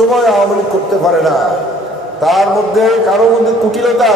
সময় করতে পারে না। তার মধ্যে কারোর মধ্যে কুটিলতা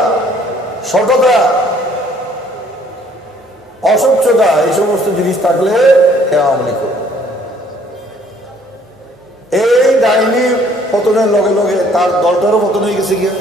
অস্বচ্ছতা এই সমস্ত জিনিস থাকলে করবে। এই ডাইনি পতনের লগে লগে তার দলটারও পতন হয়ে গেছে গিয়া।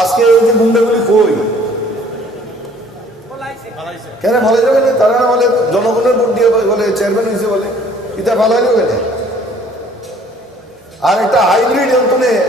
আজকে এই যে গুন্ডাগুলি কই? কেন ভালো যাবে না তারা না বলে জনগণের ভোট দিয়ে বলে চেয়ারম্যান হয়েছে বলে। এটা ভালো হইল কেন? আর একটা হাইব্রিড অন্তনে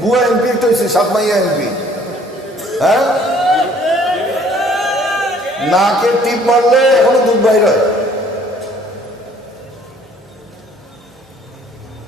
বুয়া এমপি একটা হয়েছে, সাতমাইয়া এমপি হ্যাঁ? নাকে টিপ মারলে এখনও দুধ বাইর হয়।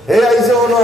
হে আইসে কোনো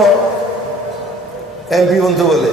এমপি বন্ধু বলে।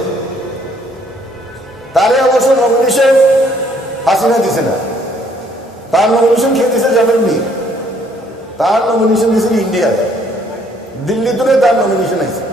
তারে অবশ্য নমিনেশন হাসিনা দিছে না। তার নমিনেশন খেয়ে দিছে জানেননি। তার নমিনেশন দিয়েছিল ইন্ডিয়ায়। দিল্লি তুলে তার নমিনেশন আছে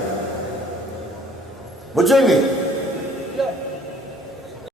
বুঝছেন কি